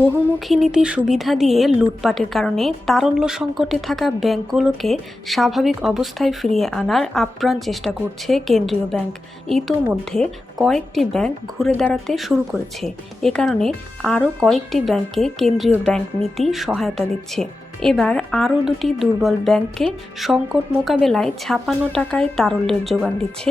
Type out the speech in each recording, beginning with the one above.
বহুমুখী নীতি সুবিধা দিয়ে লুটপাটের কারণে তারল্য সংকটে থাকা ব্যাংকগুলোকে স্বাভাবিক অবস্থায় ফিরিয়ে আনার আপ্রাণ চেষ্টা করছে কেন্দ্রীয় ব্যাংক। ইতোমধ্যে কয়েকটি ব্যাংক ঘুরে দাঁড়াতে শুরু করেছে। এ কারণে আরও কয়েকটি ব্যাংকে কেন্দ্রীয় ব্যাংক নীতি সহায়তা দিচ্ছে। এবার আরও দুটি দুর্বল ব্যাংককে সংকট মোকাবেলায় ছাপানো টাকায় তারল্যের যোগান দিচ্ছে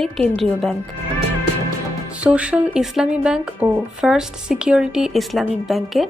কেন্দ্রীয় ব্যাংক। সোশ্যাল ইসলামী ব্যাংক ও ফার্স্ট সিকিউরিটি ইসলামিক ব্যাংকে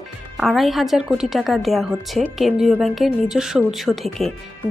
আড়াই হাজার কোটি টাকা দেয়া হচ্ছে কেন্দ্রীয় ব্যাংকের নিজস্ব উৎস থেকে,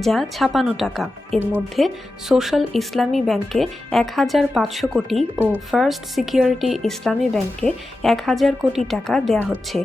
যা ছাপানো টাকা। এর মধ্যে সোশ্যাল ইসলামী ব্যাংকে এক হাজার পাঁচশো কোটি ও ফার্স্ট সিকিউরিটি ইসলামী ব্যাংকে এক হাজার কোটি টাকা দেয়া হচ্ছে।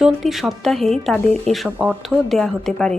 চলতি সপ্তাহেই তাদের এসব অর্থ দেয়া হতে পারে।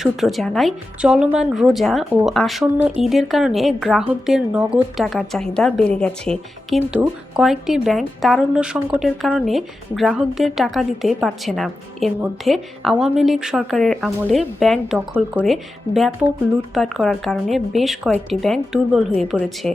সূত্র জানায়, চলমান রোজা ও আসন্ন ঈদের কারণে গ্রাহকদের নগদ টাকার চাহিদা বেড়ে গেছে। কিন্তু কয়েকটি ব্যাংক তারল্য সংকটের কারণে গ্রাহকদের টাকা দিতে পারছে না। এর মধ্যে আওয়ামী লীগ সরকারের আমলে ব্যাংক দখল করে ব্যাপক লুটপাট করার কারণে বেশ কয়েকটি ব্যাংক দুর্বল হয়ে পড়েছে।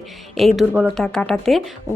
এই দুর্বলতা কাটাতে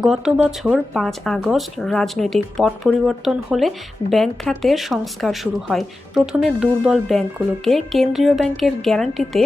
গত বছর পাঁচ আগস্ট রাজনৈতিক পট পরিবর্তন হলে ব্যাংক খাতের সংস্কার শুরু হয়। প্রথমে দুর্বল ব্যাংকগুলোকে কেন্দ্রীয় ব্যাংকের গ্যারান্টিতে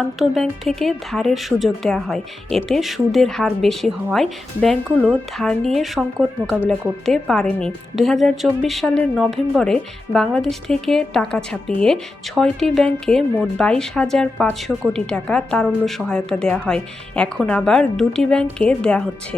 আন্তঃব্যাংক থেকে ধারের সুযোগ দেওয়া হয়। এতে সুদের হার বেশি হওয়ায় ব্যাংকগুলো ধার নিয়ে সংকট মোকাবিলা করতে পারেনি। দুই হাজার চব্বিশ সালের নভেম্বরে বাংলাদেশ থেকে টাকা ছাপিয়ে ছয়টি ব্যাংকে মোট বাইশ হাজার পাঁচশো কোটি টাকা তারল্য সহায়তা দেওয়া হয়। এখন আবার দুটি ব্যাংকে দেয়া হচ্ছে।